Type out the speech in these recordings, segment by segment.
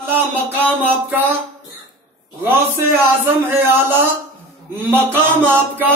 اعلیٰ مقام آپ کا غوث اعظم ہے اعلیٰ مقام آپ کا،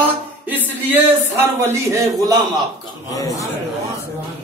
اس لیے ہر ولی ہے غلام آپ کا۔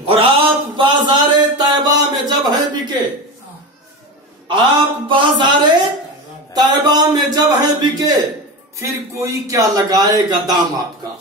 اور آپ بازار طیبہ میں جب ہے بکے آپ بازار طیبہ میں جب ہے بکے پھر کوئی کیا لگائے گا دام آپ کا؟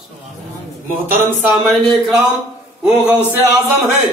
محترم سامعین اکرام، وہ غوث اعظم ہے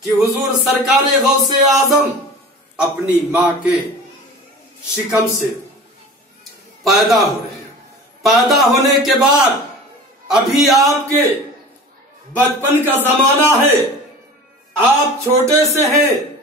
کہ حضور سرکار غوث اعظم اپنی ماں کے شکم سے پیدا ہو رہے ہیں۔ پیدا ہونے کے بعد ابھی آپ کے بچپن کا زمانہ ہے۔ آپ چھوٹے سے ہیں،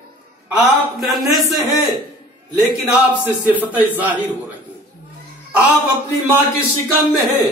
آپ ننھے سے ہیں، لیکن آپ سے صفتیں ظاہر ہو رہی ہیں۔ آپ اپنی ماں کی شکم میں ہیں،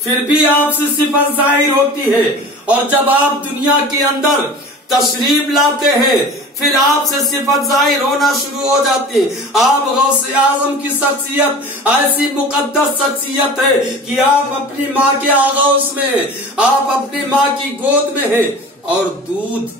پھر بھی آپ سے صفت ظاہر ہوتی ہے۔ اور جب آپ دنیا کے اندر تشریف لاتے ہیں پھر آپ سے صفت ظاہر ہونا شروع ہو جاتی ہے۔ آپ غوث اعظم کی شخصیت، ایسی مقدس شخصیت ہے کہ آپ اپنی ماں کے آغوش میں ہیں، آپ اپنی ماں کی گود میں ہیں اور دودھ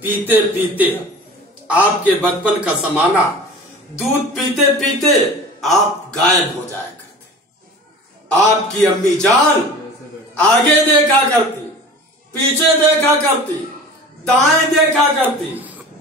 پیتے پیتے آپ کے بچپن کا زمانہ، دودھ پیتے پیتے آپ غائب ہو جایا کرتے۔ آپ کی امی جان آگے دیکھا کرتی، پیچھے دیکھا کرتی، دائیں دیکھا کرتی۔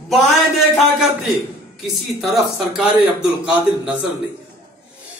بائیں دیکھا کرتی کسی طرف سرکار عبد القادر نظر نہیں۔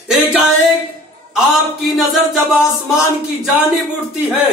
ایک ایک، آپ کی نظر جب آسمان کی جانب اٹھتی ہے،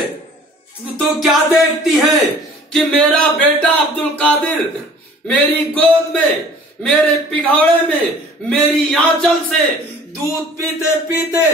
تو کیا دیکھتی ہے کہ میرا بیٹا عبد القادر میری گود میں، میرے پگھوڑے میں، میری آنچل سے دودھ پیتے پیتے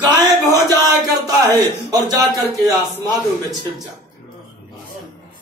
غائب ہو جایا کرتا ہے اور جا کر کے آسمانوں میں چھپ جاتا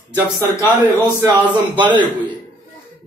جب سرکار غوث اعظم بڑے ہوئے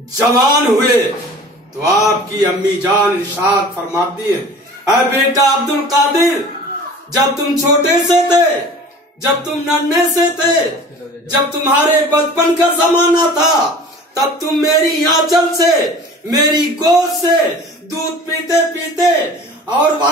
جوان ہوئے تو آپ کی امی جان ارشاد فرماتی ہے۔ اے بیٹا عبد القادر جب تم چھوٹے سے تھے، جب تم ننے سے تھے، جب تمہارے بچپن کا زمانہ تھا، تب تم میری آنچل سے، میری گود سے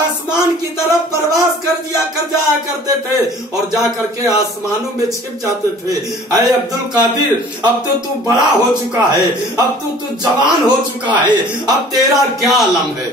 آسمان کی طرف پرواز کر دیا کر جایا کرتے تھے اور جا کر کے آسمانوں میں چھپ جاتے تھے۔ اے عبد القادر اب تو تو بڑا ہو چکا ہے، اب تو تو جوان ہو چکا ہے، اب تیرا کیا علم ہے؟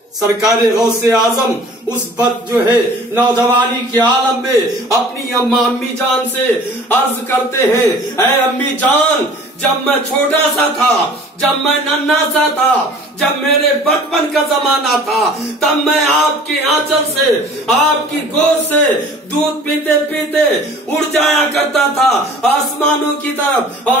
سرکار غوث اعظم اس بد جو ہے نوجوانی کے عالم میں اپنی اما امی جان سے عرض کرتے ہیں، اے امی جان جب میں چھوٹا سا تھا جب میں ننا سا تھا جب میرے بچپن کا زمانہ تھا تب میں آپ کی آنچل سے آپ کی گود سے دودھ پیتے پیتے اڑ جایا کرتا تھا۔ آسمانوں کی طرف اور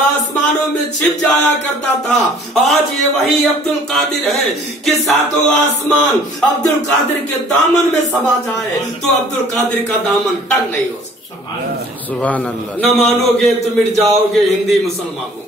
آسمانوں میں چھپ جایا کرتا تھا۔ آج یہ وہی عبد القادر ہے کہ ساتوں آسمان عبد القادر کے دامن میں سما جائے تو عبد القادر کا دامن ٹنگ نہیں ہو سکتا۔ سبحان اللہ۔ نہ مانو گے تو مٹ جاؤ گے ہندی مسلمانوں۔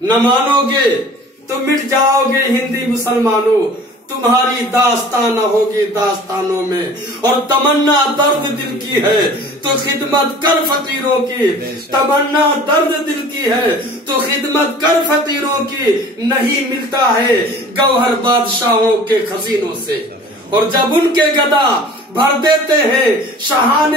نہ مانو گے تو مٹ جاؤ گے ہندی مسلمانوں۔ تمہاری داستان نہ ہوگی داستانوں میں۔ اور تمنا درد دل کی ہے تو خدمت کر فقیروں کی۔ تمنا درد دل کی ہے تو خدمت کر فقیروں کی نہیں ملتا ہے۔ گوہر بادشاہوں کے خزینوں سے۔ اور جب ان کے گدا بھر دیتے ہیں۔ شاہان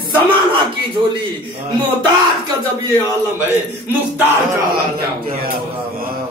زمانہ کی جھولی۔ محتاج کا جب یہ عالم ہے مختار کا عالم کیا ہوگا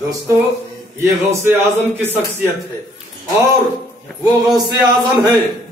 دوستو یہ غوث اعظم کی شخصیت ہے۔ اور وہ غوث اعظم ہے۔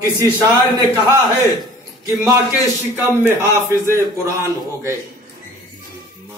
کسی شاعر نے کہا ہے کہ ماں کے شکم میں حافظ قرآن ہو گئے۔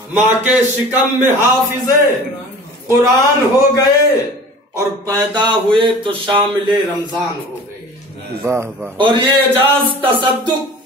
ماں کے شکم میں حافظ قرآن ہو گئے۔ اور پیدا ہوئے تو شامل رمضان ہو گئے۔ اور یہ اعجاز تصدق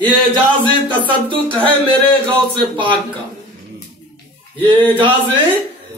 یہ اعجاز تصدق ہے میرے غوث پاک کا۔ یہ اعجاز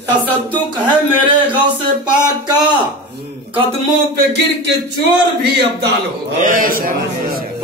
تصدق ہے میرے غوث پاک کا۔ قدموں پہ گر کے چور بھی ابدال ہو گئے۔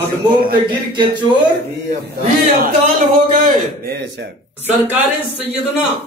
قدموں پہ گر کے چور بھی ابدال۔ ہو گئے۔ بے شک۔ سرکار سیدنا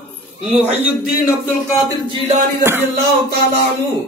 محی الدین عبد القادر جیلانی رضی اللہ تعالیٰ عنہ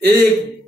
ایک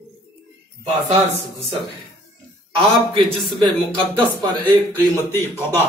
بازار سے گزر ہے آپ کے جسم مقدس پر ایک قیمتی قبا۔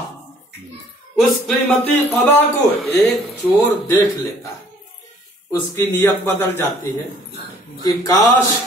اس قیمتی قبا کو ایک چور دیکھ لیتا ہے۔ اس کی نیت بدل جاتی ہے کہ کاش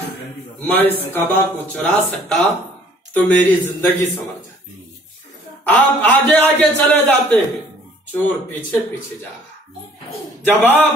میں اس قبا کو چرا سکتا تو میری زندگی سمجھ جاتی۔ آپ آگے آگے چلے جاتے ہیں۔ چور پیچھے پیچھے جا رہا جب آپ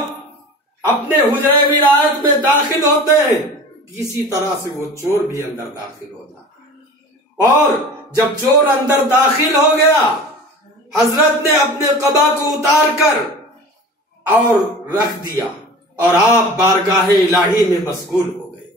اپنے حجرے ولایت میں داخل ہوتے ہیں کسی طرح سے وہ چور بھی اندر داخل ہوتا ہے اور جب چور اندر داخل ہو گیا حضرت نے اپنے قبا کو اتار کر اور رکھ دیا اور آپ بارگاہ الہی میں مشغول ہو گئے۔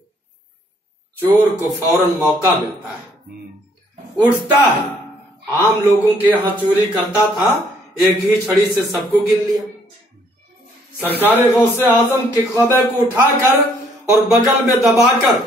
چور کو فوراً موقع ملتا ہے۔ اٹھتا ہے۔ عام لوگوں کے یہاں چوری کرتا تھا ایک ہی چھڑی سے سب کو گن لیا۔ سرکار غوث اعظم کے قبے کو اٹھا کر اور بغل میں دبا کر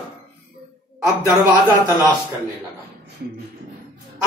اب دروازہ تلاش کرنے لگا۔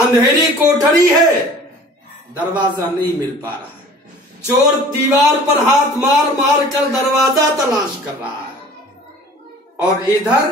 اندھیری کوٹری ہے، دروازہ نہیں مل پا رہا ہے۔ چور دیوار پر ہاتھ مار مار کر دروازہ تلاش کر رہا ہے۔ اور ادھر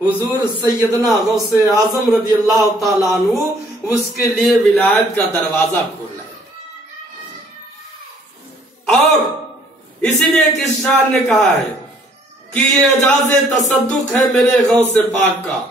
حضور سیدنا غوث اعظم رضی اللہ تعالیٰ عنہ اس کے لیے ولایت کا دروازہ کھول رہے اور اسی لیے کس شاعر نے کہا ہے؟ کہ یہ اعجاز تصدق ہے میرے غوث پاک کا۔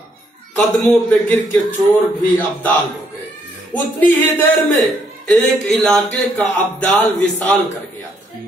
قدموں پہ گر کے چور بھی ابدال ہو گئے۔ اتنی ہی دیر میں ایک علاقے کا ابدال وصال کر گیا تھا۔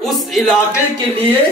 اس علاقے کے لیے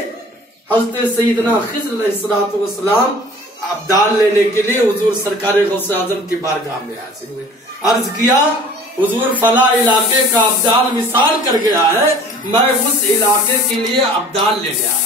حضرت سیدنا خضر علیہ السلام والسلام ابدال لینے کے لیے حضور سرکار غوث اعظم کی بارگاہ میں حاصل ہوئے۔ عرض کیا حضور فلاں علاقے کا ابدال مثال کر گیا ہے، میں اس علاقے کے لیے ابدال لے گیا۔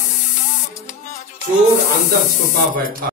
چور اندر چھپا بیٹھا۔